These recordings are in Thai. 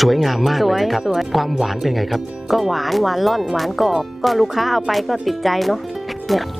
สวยงามมากสเลวยยนะครับ สวย ความหวานเป็นไงครับ ก็หวานหวานล่อนหวานกรอบ ก็ลูกค้าเอาไปก็ติดใจเนาะ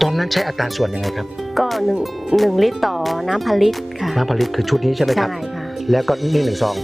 ตอนนั้นใช้อัตราส่วนยังไงครับ ก็หนึ่งหนึ่งลิตรต่อน้ำพันลิตรค่ะน้ำผลิตคือชุดนี้ใช่ไหมครับ ใช่ค่ะ แล้วก็นี่หนึ่งซอง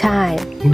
ใช่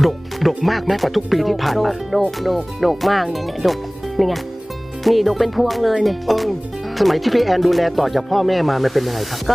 ดกดกมากแม้กว่าทุกปีที่ผ่านมาโดกโดกโดกมากเนี่ยเนี่ยโดกนี่ไงนี่โดกเป็นพวงเลยเนี่ย เออสมัยที่พี่แอนดูแลต่อจากพ่อแม่มามันเป็นยังไงครับ ก็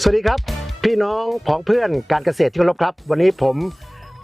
สวัสดีครับ พี่น้องผองเพื่อนการเกษตรที่เคารพครับ วันนี้ผม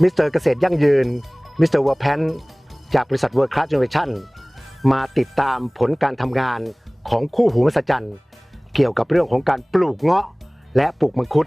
มิสเตอร์เกษตรยั่งยืนมิสเตอร์วัวแพนจากบริษัทเวิร์คคลาสเจเนเรชั่นมาติดตามผลการทำงานของคู่หูมหัศจรรย์เกี่ยวกับเรื่องของการปลูกเงาะและปลูกมังคุด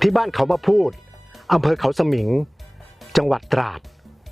ที่บ้านเขามาพูดอำเภอเขาสมิง จังหวัดตราด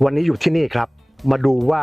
วันนี้อยู่ที่นี่ครับ มาดูว่า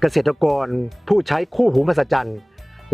เกษตรกรผู้ใช้คู่หูมหัศจรรย์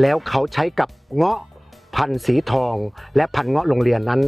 แล้วเขาใช้กับเงาะพันธุ์สีทอง และพันธุ์เงาะโรงเรียนนั้น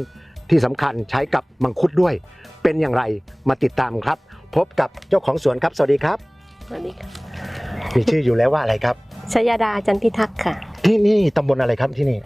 ที่สำคัญใช้กับมังคุดด้วย เป็นอย่างไรมาติดตามครับ พบกับเจ้าของสวนครับ สวัสดีครับ สวัสดีค่ะมีชื่ออยู่แล้วว่าอะไรครับ ชยดาจันพิทักษ์ค่ะ ที่นี่ตำบลอะไรครับที่นี่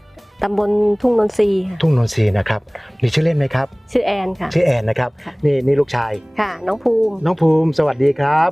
ตำบลทุ่งนนทรีย์ค่ะทุ่งนนทรีย์นะครับมีชื่อเล่นไหมครับ ชื่อแอนค่ะ ชื่อแอนนะครับค่ะ นี่นี่ลูกชาย ค่ะ น้องภูมิ น้องภูมิสวัสดีครับ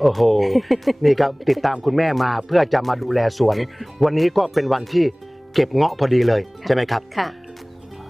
โอ้โห นี่ครับติดตามคุณแม่มาเพื่อจะมาดูแลสวน วันนี้ก็เป็นวันที่เก็บเงาะพอดีเลยใช่ไหมครับ ค่ะ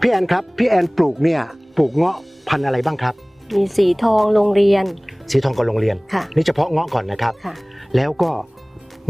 พี่แอนครับพี่แอนปลูกเนี่ยปลูกเงาะพันธุ์อะไรบ้างครับ มีสีทองโรงเรียน สีทองกับโรงเรียน ค่ะ นี่เฉพาะเงาะก่อนนะครับ ค่ะ แล้วก็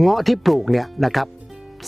เงาะที่ปลูกเนี่ยนะครับ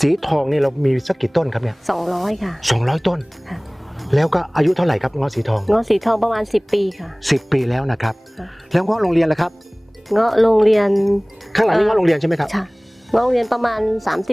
สีทองนี่เรามีสักกี่ต้นครับเนี่ย200 ค่ะ 200 ต้น ค่ะ แล้วก็อายุเท่าไหร่ครับเงาะสีทอง เงาะสีทองประมาณ 10 ปีค่ะ 10 ปีแล้วนะครับ ค่ะ แล้วเงาะโรงเรียนล่ะครับ เงาะโรงเรียน ข้างหลังนี่เอ่อ เงาะโรงเรียนใช่ไหมครับ ค่ะเงาะโรงเรียนประมาณ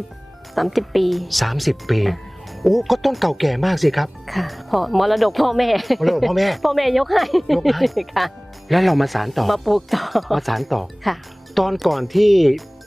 30 30 ปี 30 ปี ค่ะ โอ้ก็ต้นเก่าแก่มากสิครับค่ะพ่อมรดกพ่อแม่มรดกพ่อแม่พ่อแม่ยกให้ยกให้ค่ะแล้วเรามาสารต่อมาปลูกต่อมาสารต่อค่ะ ตอนก่อนที่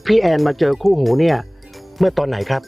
พี่แอนมาเจอคู่หูเนี่ย เมื่อตอนไหนครับ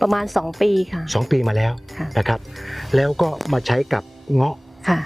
ประมาณ 2 ปีค่ะสองปีมาแล้วค่ะนะครับ แล้วก็มาใช้กับเงาะค่ะ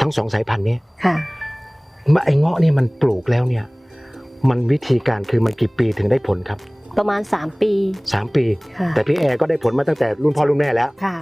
ทั้งสองสายพันธุ์นี้ค่ะไอ้เงาะนี่มันปลูกแล้วเนี่ย มันวิธีการคือมันกี่ปีถึงได้ผลครับ ประมาณ 3 ปี 3 ปี ค่ะ แต่พี่แอร์ก็ได้ผลมาตั้งแต่รุ่นพ่อรุ่นแม่แล้ว ค่ะ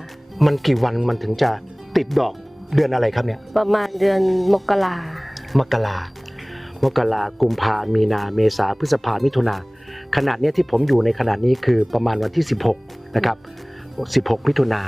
มันกี่วันมันถึงจะติดดอกเดือนอะไรครับเนี่ย ประมาณเดือนมกรามกรามกรากุมภามีนา เมษาพฤษภามิถุนาขนาดเนี้ยที่ผมอยู่ในขนาดนี้คือประมาณวันที่ 16 นะครับ 16 มิถุนา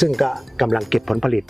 ซึ่งก็กำลังเก็บผลผลิต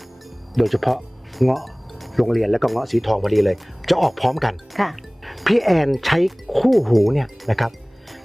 โดยเฉพาะเงาะโรงเรียนแล้วก็เงาะสีทองพอดีเลย จะออกพร้อมกัน ค่ะ พี่แอนใช้คู่หูเนี่ยนะครับ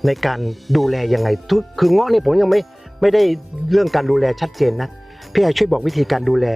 ในการดูแลยังไงทุกคือเงาะเนี่ยผมยังไม่ไม่ได้เรื่องการดูแลชัดเจนนะพี่แอนช่วยบอกวิธีการดูแล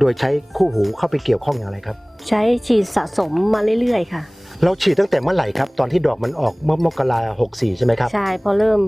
โดยใช้คู่หูเข้าไปเกี่ยวข้องอย่างไรครับ ใช้ฉีดสะสมมาเรื่อยๆค่ะ เราฉีดตั้งแต่เมื่อไหร่ครับ ตอนที่ดอกมันออกเมื่อมกราหกสี่ใช่ไหมครับใช่พอเริ่ม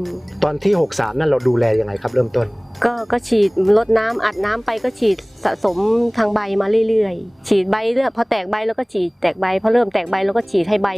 ตอนที่ 63 นั่นเราดูแลยังไงครับ เริ่มต้น ก็ก็ฉีดลดน้ำอัดน้ำไปก็ฉีดสะสมทางใบมาเรื่อยๆ ฉีดใบเรื่อยพอแตกใบแล้วก็ฉีดแตกใบพอเริ่มแตกใบแล้วก็ฉีดให้ใบ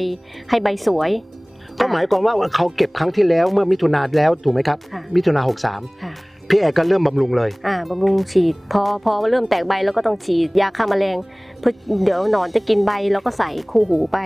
ให้ใบสวย ก็หมายความว่าเขาเก็บครั้งที่แล้วเมื่อมิถุนาแล้วถูกไหมครับค่ะมิถุนาค่ะ63พี่แอนก็เริ่มบำรุงเลยอ่าบำรุงฉีด พอพอเริ่มแตกใบแล้วก็ต้องฉีดยาฆ่าแมลงเพื่อเดี๋ยวหนอนจะกินใบแล้วก็ใส่คู่หูไป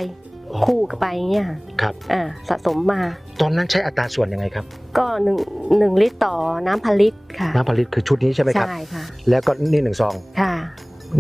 คู่กันไปเงี้ยค่ะครับอ่าสะสมมา ตอนนั้นใช้อัตราส่วนยังไงครับ ก็หนึ่งหนึ่งลิตรต่อน้ำพันลิตรค่ะ น้ำผลิตคือชุดนี้ใช่ไหมครับใช่ค่ะแล้วก็นี่หนึ่งซองค่ะ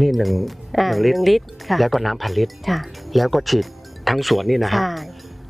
นี่หนึ่งอ่าหนึ่งลิตรหนึ่งลิตรค่ะแล้วก็น้ำพันลิตรค่ะแล้วก็ฉีดทั้งสวนนี่นะฮะใช่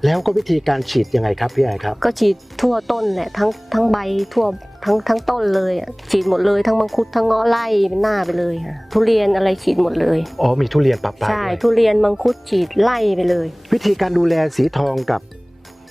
แล้วก็วิธีการฉีดยังไงครับพี่แอนครับ ก็ฉีดทั่วต้นแหละทั้งทั้งใบทั่วทั้งทั้งต้นเลยอะฉีดหมดเลยทั้งมังคุดทั้งเงาะไล่เป็นหน้าไปเลยค่ะทุเรียนอะไรฉีดหมดเลย อ๋อมีทุเรียนปรับปลายใช่ด้วยทุเรียนมังคุดฉีดไล่ไปเลย วิธีการดูแลสีทองกับ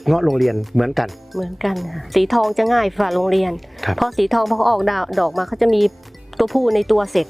เงาะโรงเรียนเหมือนกัน เหมือนกันค่ะสีทองจะง่ายฝ่าโรงเรียน ครับ เพราะสีทองพอเขาออกดาวดอกมาเขาจะมีตัวผู้ในตัวเสร็จ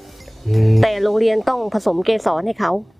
อืมแต่โรงเรียนต้องผสมเกสรให้เขาม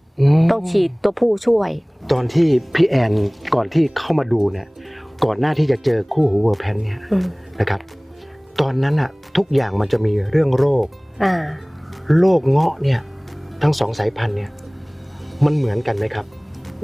ต้องฉีดตัวผู้ช่วย ตอนที่พี่แอนก่อนที่เข้ามาดูเนี่ย ก่อนหน้าที่จะเจอคู่หูเวอร์แพนเนี่ยอืมนะครับ ตอนนั้นอะทุกอย่างมันจะมีเรื่องโรคอ่าโรคเงาะเนี่ย ทั้งสองสายพันธุ์เนี่ย มันเหมือนกันไหมครับ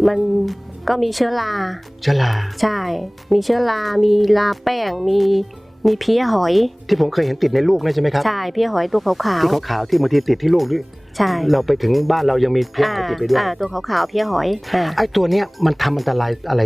มันก็มีเชื้อราชลาใช่ มีเชื้อรา มีลาแป้ง มีมีเพี้ยหอย ที่ผมเคยเห็นติดในลูกนั่นใช่ไหมครับ ใช่ เพี้ยหอยตัวขาวที่ขาวๆที่บางทีติดที่ลูกด้วยๆ ใช่เราไปถึงบ้านเรายังมีเพี้ยหอยติดไปด้วยอ่าตัวขาวๆเพี้ยหอยอ่าไอ้ตัวเนี้ยมันทำอันตรายอะไร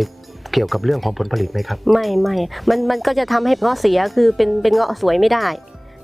เกี่ยวกับเรื่องของผลผลิตไหมครับ ไม่ไม่มันมันก็จะทำให้เงาะเสียคือเป็นเป็นเงาะสวยไม่ได้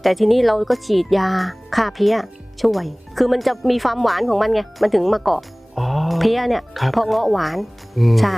แต่ทีนี้เราก็ฉีดยาฆ่าเพี้ยช่วย คือมันจะมีความหวานของมันไงมันถึงมาเกาะอ๋อเพี้ยเนี่ยครับเพราะเงาะหวานอืมใช่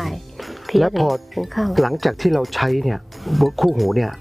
เพี้ยแล้วพอถึงเข้าหลังจากที่เราใช้เนี่ยคู่หูเนี่ยอะ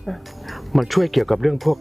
มันช่วยเกี่ยวกับเรื่องพวก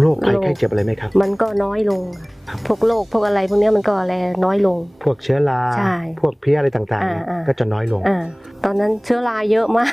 โรคภัยโรคไข้เจ็บอะไรไหมครับ มันก็น้อยลงครับพวกโรคพวกอะไรพวกเนี้ยมันก็อะไรน้อยลง พวกเชื้อราใช่พวกเพี้ยอะไรต่างๆเนี่ยอ่าๆก็จะน้อยลงอ่าตอนนั้นเชื้อราเยอะมาก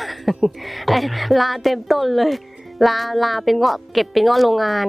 ก่อนไอ้ลาเต็มต้นเลย ลาลาเป็นเงาะเก็บเป็นเงาะโรงงาน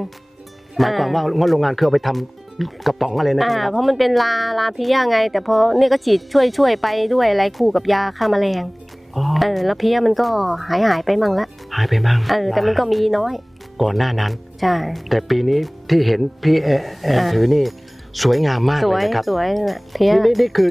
หมายความว่าว่าโรงงานคือเอาไปทำกระป๋องอะไรนะอ่าครับเพราะมันเป็นลาลาพิษยาไง แต่พอเนี่ยก็ฉีดช่วยช่วยไปด้วยอะไรคู่กับยาฆ่าแมลงอ๋อเออแล้วเพี้ยมันก็หายหายไปมั่งละหายไปบ้างเออแต่มันก็มีน้อย ก่อนหน้านั้น ใช่ แต่ปีนี้ที่เห็นพี่แอแอนอ่าถือนี่สวยงามมากสเลวยยนะครับสวยนั่นแหละเพี้ยนี่นี่นี่คือ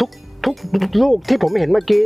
ทุกทุกลูกที่ผมเห็นเมื่อกี้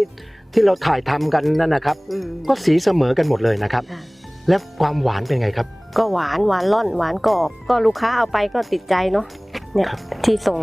ที่เราถ่ายทำกันนั่นนะครับ อืมก็สีเสมอกันหมดเลยนะครับ ค่ะและความหวานเป็นไงครับ ก็หวานหวานร่อนหวานกรอบ ก็ลูกค้าเอาไปก็ติดใจเนาะเนี่ยครับ ที่ส่ง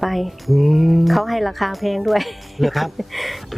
ไปอืมเขาให้ราคาแพงด้วยเลยครับ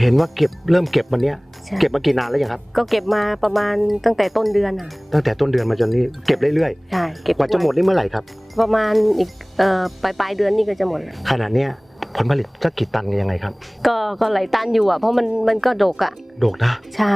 เห็นว่าเก็บเริ่มเก็บวันเนี้ยใช่ เก็บมากี่นานแล้วยังครับ ก็เก็บมาประมาณตั้งแต่ต้นเดือนอะ ตั้งแต่ต้นเดือนมาจนนี้เก็บเรื่อยใช่เก็บๆกว่าจะหมดนี่เมื่อไหร่ครับประมาณอีกเอ่อปลายปลายเดือนนี่ก็จะหมดแล้วขนาดเนี้ยผลผลิตสักกี่ตันยังไงครับ ก็ก็ไหลายตันอยู่อะเพราะมันมันก็ดกอะดกนะ ใช่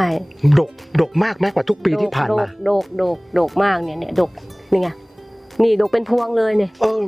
ดกดกมากแม้กว่าทุกปีที่ผ่านมาดกดกดกดกมากเนี่ยเนี่ยดกนี่ไงนี่ดกเป็นพวงเลยเนี่ย เออ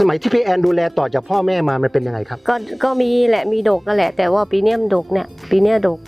สมัยที่พี่แอนดูแลต่อจากพ่อแม่มามันเป็นยังไงครับ ก็ก็มีแหละมีดกกันแหละ แต่ว่าปีเนี้ยมันดกเนี่ยปีเนี้ยดก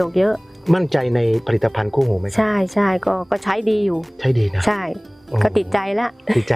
ดกเยอะ มั่นใจในผลิตภัณฑ์คู่หูไหมครับใช่ใช่ก็ก็ใช้ดีอยู่ ใช่ดีนะ ใช่โอ้ก็ติดใจแล้วติดใจ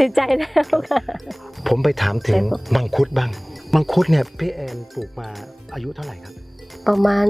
ติดใจแล้วค่ะ ผมไปถามถึงใช่ครับมังคุดบ้าง มังคุดเนี่ยพี่แอนปลูกมาอายุเท่าไหร่ครับ ประมาณ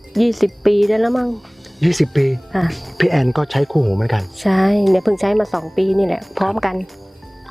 20 ปีได้แล้วมั้ง20 ปีค่ะพี่แอนก็ใช้คู่หูเหมือนกัน ใช่เนี่ยเพิ่งใช้มา 2 ปีนี่แหละ พร้อมกัน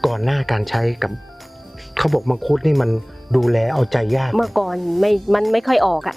ก่อนหน้าการใช้กับเขาบอกมังคุดนี่มันดูแลเอาใจยาก เมื่อก่อนไม่ มันไม่ค่อยออกอะ่ะ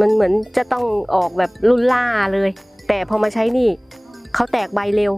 มันเหมือนจะต้องออกแบบรุ่นล่าเลย แต่พอมาใช้นี่เขาแตกใบเร็ว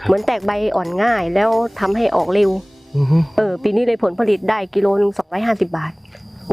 ครับเหมือนแตกใบอ่อนง่าย แล้วทำให้ออกเร็วอือฮึเออ ปีนี้เลยผลผลิตได้กิโลหนึ่งสองร้อยห้าสิบบาท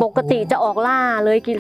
ปกติจะออกล่าเลยกิ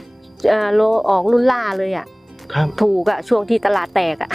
เอ่อโลออกรุ่นล่าเลยอะ่ะครับถูกอะ่ะช่วงที่ตลาดแตกอะ่ะ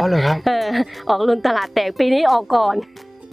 อ๋อเหรอครับเออออกรุ่นตลาดแตกปีนี้ออกก่อน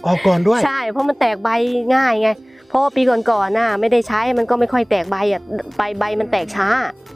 ออกก่อนด้วย ใช่ เพราะมันแตกใบง่ายไง เพราะว่าปีก่อนๆน่ะไม่ได้ใช้มันก็ไม่ค่อยแตกใบอะใบใบมันแตกช้า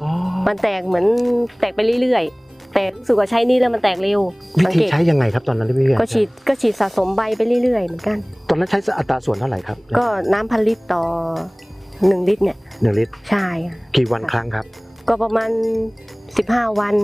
อ๋อมันแตกเหมือนแตกไปเรื่อยๆ แต่รู้สึกว่าใช้นี่แล้วมันแตกเร็ววิสังธีเกตใช้ยังไงครับตอนนั้นที่พี่แอนก็ฉีดก็ฉีดสะสมใบไปเรื่อยๆเหมือนกัน ตอนนั้นใช้อัตราส่วนเท่าไหร่ครับก็น้ำพันลิตรต่อหนึ่งลิตรเนี่ยหนึ่งลิตรใช่ค่ะกี่วันครั้งครับ ก็ประมาณ 15 วัน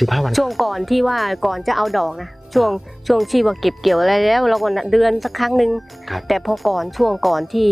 15วัน ช่วงก่อนที่ว่าก่อนจะเอาดอกนะช่วงช่วงที่ว่าเก็บเกี่ยวอะไรแล้ว เราก็เดือนสักครั้งหนึ่งครับแต่พอก่อนช่วงก่อนที่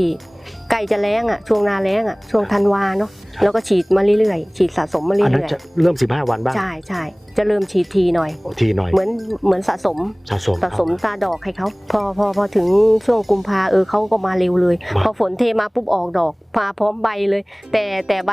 ใกล้จะแล้งอะช่วงนาแล้งอะช่วงธันวาเนาะครับแล้วก็ฉีดมาเรื่อยๆฉีดสะสมมาอันนั้เรื่นอยจะเริ่ม15วันบ้างๆใช่ใช่จะเริ่มฉีดทีหน่อย ทีหน่อยเหมือนเหมือนสะสม สะสมสะสมตาดอกให้เขาพอพอพอถึงช่วงกุมภาเออเขาก็มาเร็วเลย มา พอฝนเทมาปุ๊บออกดอกพาพร้อมใบเลย แต่แต่ใบ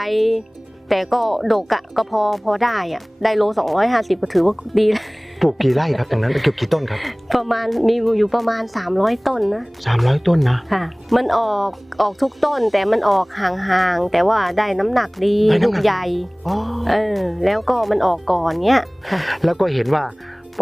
แต่ก็ดกอะก็พอพอได้อะได้โล250ก็ถือว่าดีแล้วปลูกกี่ไร่ครับตรงนั้นเก็บกี่ต้นครับ ประมาณมีอยู่ประมาณ 300 ต้นนะ300 ต้นนะค่ะ มันออกออกทุกต้นแต่มันออกห่างๆแต่ว่าได้น้ำหนักดีได้น้ำหนักลูกใหญ่อ๋อเออแล้วก็มันออกก่อนเนี้ยค่ะแล้วก็เห็นว่า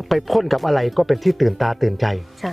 ไปพ่นกับอะไรก็เป็นที่ตื่นตาตื่นใจใช่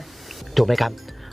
ถูกไหมครับ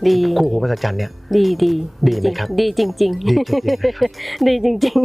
ดีคู่หูมหัศจรรย์เนี่ยดีดีดีไหมครับ ดีจริงดีจริงๆนะครับๆดีจริง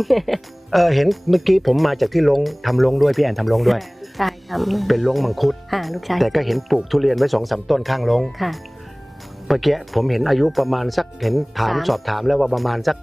เออเห็นเมื่อกี้ผมมาจากที่ลงทำลงด้วยพี่แอนทำลงๆด้วยใช่ทำเป็นลงมังคุดค่ะลูกชายแต่ก็เห็นปลูกทุเรียนไว้สองสามต้นข้างลงค่ะ เมื่อกี้ผมเห็นอายุประมาณสักเห็นถามสาม สอบถามแล้วว่าประมาณสัก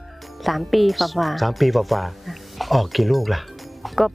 สามปีฝ่าสามปีฝ่าค่ะๆออกกี่ลูกล่ะๆก็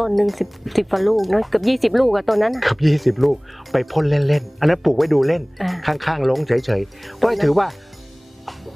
ต้นหนึ่งสิบสิบกว่าลูกเนอะเกือบยี่สิบ20ลูกอะต้นนั้นน่ะเกือบยี่สิบลูกไปพ่นเล่น ๆ อันนั้นปลูกไว้ดูเล่น อ่า ข้างๆลงเฉยๆ ก็ถือว่า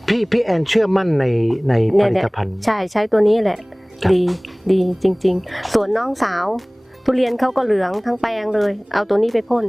พี่พี่แอนเชื่อมั่นในในเนี่ผยลิตภัณฑ์ ใช่ใช้ตัวนี้แหละ ครับ ดีดีจริง ๆ ส่วนน้องสาว ทุเรียนเขาก็เหลืองทั้งแปลงเลย เอาตัวนี้ไปพ่น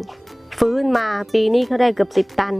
ฟื้นมาปีนี้เขาได้เกือบสิบตัน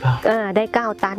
เหรออ่าได้เก้าตัน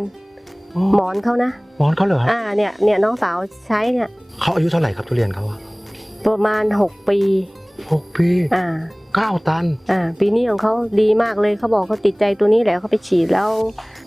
อ๋อหมอนเขานะหมอนเขาเหรอฮะอ่าเนี่ยเนี่ยน้องสาวใช้เนี่ยเขาอายุเท่าไหร่ครับทุเรียนเขาอะ ประมาณหกปีหกปีอ่าเก้าตัน อ่าปีนี้ของเขาดีมากเลยเขาบอกเขาติดใจตัวนี้แหละเขาไปฉีดแล้ว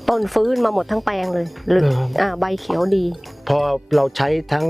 ต้นฟื้นมาหมดทั้งแปลงเลยเหลืองเหรออ่าใบเขียวดี พอเราใช้ทั้ง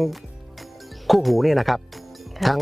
คู่หูเนี่ยนะครับ ค่ะ ทั้ง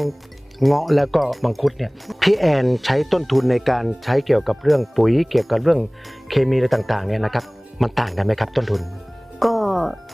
เงาะแล้วก็มังคุดเนี่ยพี่แอนใช้ต้นทุนในการใช้เกี่ยวกับเรื่องปุ๋ย เกี่ยวกับเรื่องเคมีอะไรต่างๆเนี่ยนะครับมันต่างกันไหมครับ ต้นทุน ก็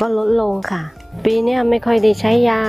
ก็ลดลงค่ะ ปีเนี้ยไม่ค่อยได้ใช้ยา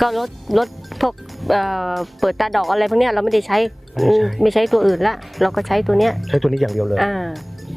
ก็ลดลด พวกเอ่อเปิดตาดอกอะไรพวกเนี้ยเราไม่ได้ใช้ไม่ได้ใช้ไม่ใช้ตัวอื่นละเราก็ใช้ตัวเนี้ยใช้ตัวนี้อย่างเดียวเลยอ่า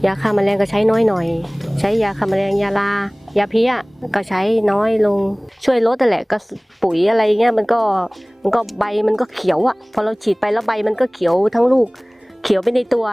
ยาฆ่าแมลงก็ใช้น้อยหน่อย ใช้ยาฆ่าแมลงยาลายาเพี้ยก็ใช้น้อยลงช่วยลดแต่นแหละก็ปุ๋ยอะไรเงี้ยมันก็มันก็ใบมันก็เขียวอะพอเราฉีดไปแล้วใบมันก็เขียวทั้งลูก เขียวไปในตัว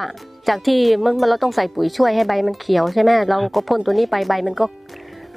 จากที่มันมันเราต้องใส่ปุ๋ยช่วยให้ใบมันเขียวใช่ไหมเราก็พ่นตัวนี้ไปใบมันก็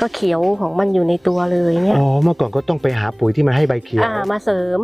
ก็เขียวของมันอยู่ในตัวเลยเนี่ยอ๋อเมื่อก่อนก็ต้องไปหาปุ๋ยที่มันให้ใบเขียวอ่ามาเสริม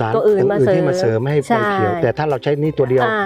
สารตัวอื่นมาเสริมที่มาเสริมให้ใบเขียวใช่แต่ถ้าเราใช้นี่ตัวเดียวอ่า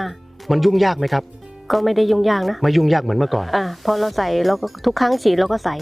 มันยุ่งยากไหมครับ ก็ไม่ได้ยุ่งยากนะไม่ยุ่งยากเหมือนเมื่อก่อนอ่าพอเราใส่เราก็ทุกครั้งฉีดเราก็ใส่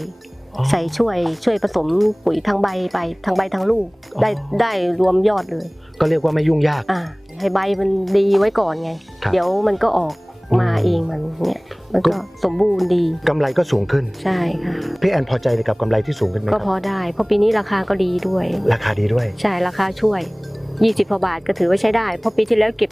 อ๋อใส่ช่วยช่วยผสมปุ๋ยทางใบไปทางใบทางลูกอ๋อได้ได้รวมยอดเลย ก็เรียกว่าไม่ยุ่งยากอ่าให้ใบมันดีไว้ก่อนไงครับเดี๋ยวมันก็ออก มาอืมเองมันเนี่ยมันก็สมบูรณ์ดีกำไรก็สูงขึ้น ใช่ค่ะ พี่แอนพอใจกับกำไรที่สูงขึ้นไหมคก็รับ พอได้เพราะปีนี้ราคาก็ดีด้วย ราคาดีด้วย ใช่ราคาช่วย 20พอบาทก็ถือว่าใช้ได้ เพราะปีที่แล้วเก็บ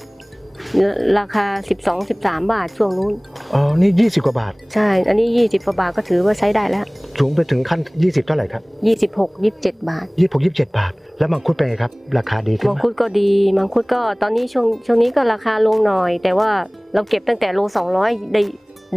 ราคา 12 13 บาทช่วงนู้น อ๋อ นี่ 20 กว่าบาท ใช่ อันนี้ 20กว่าบาทก็ถือว่าใช้ได้แล้ว สูงไปถึงขั้น 20 เท่าไหร่ครับ 26 27 บาท 26 27 บาท แล้วมังคุดเป็นไงครับ ราคาดีขึ้นมังไหมคุดก็ดี มังคุดก็ตอนนี้ช่วงช่วงนี้ก็ราคาลงหน่อย แต่ว่าเราเก็บตั้งแต่โล 200 ได้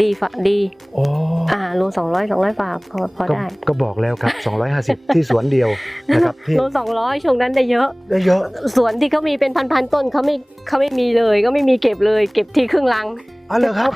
ดีฝะดีอ๋ออ่าโล200 200ฝาพอพอก็ได้ก็บอกแล้วครับ 250 ที่สวนเดียวนะครับที่โล200ช่วงนั้นได้เยอะ ได้เยอะ สวนที่เขามีเป็นพันๆต้นเขาไม่เขาไม่มีเลย ก็ไม่มีเก็บเลย เก็บที่ครึ่งลังอ๋อเหรอครับ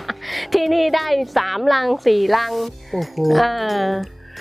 ที่นี่ได้สามลังสี่ลังโอ้โหเออ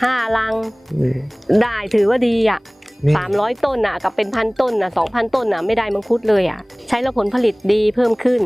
ห้าลังนี่ได้ถือว่าดีอะนี่สามร้อยต้นอะกับเป็นพันต้นอะสองพันต้นอะไม่ได้มังคุดเลยอะ ใช้แล้วผลผลิตดีเพิ่มขึ้น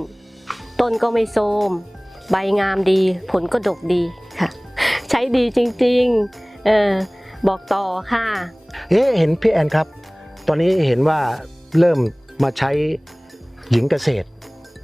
ต้นก็ไม่โทรม ใบงามดี ผลก็ดกดีค่ะ ใช้ดีจริงๆ เออบอกต่อค่ะ เอ๊ะเห็นพี่แอนครับ ตอนนี้เห็นว่าเริ่มมาใช้หญิงเกษตร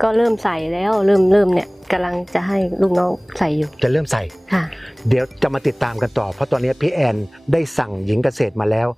ก็เริ่มใส่แล้วเริ่มเริ่มเนี่ยกำลังจะให้ลูกน้องใส่อยู่ จะเริ่มใส่ ค่ะ เดี๋ยวจะมาติดตามกันต่อ เพราะตอนนี้พี่แอนได้สั่งหญิงเกษตรมาแล้ว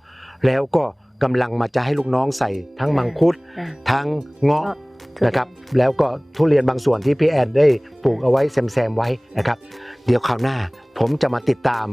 แล้วก็กำลังมาจะให้ลูกน้องใส่ทั้งมังคุด อ่า ทั้งเงาะทุเย นะครับแล้วก็ทุเรียนบางส่วนที่พี่แอนได้ปลูกเอาไว้แซมๆไว้นะครับ เดี๋ยวคราวหน้าผมจะมาติดตาม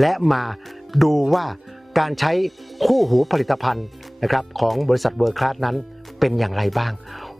และมาดูว่าการใช้คู่หูผลิตภัณฑ์นะครับของบริษัทเวิร์คลาสนั้นเป็นอย่างไรบ้าง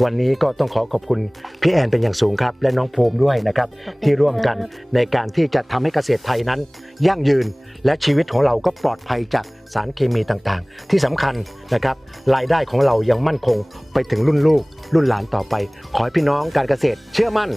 วันนี้ก็ต้องขอขอบคุณพี่แอนเป็นอย่างสูงครับ และน้องภูมิด้วยนะครับ ที่ร่วมกันในการที่จะทำให้เกษตรไทยนั้น ยั่งยืนและชีวิตของเราก็ปลอดภัยจากสารเคมีต่างๆ ที่สำคัญนะครับ รายได้ของเรายังมั่นคงไปถึงรุ่นลูก รุ่นหลานต่อไป ขอให้พี่น้องการเกษตร เชื่อมั่น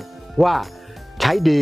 ว่าใช้ดี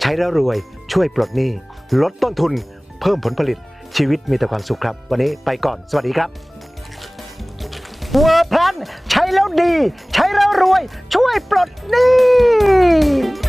ใช้แล้วรวย ช่วยปลดหนี้ ลดต้นทุน เพิ่มผลผลิตชีวิตมีแต่ความสุขครับ วันนี้ไปก่อนสวัสดีครับ เวอร์แพลนใช้แล้วดี ใช้แล้วรวย ช่วยปลดหนี้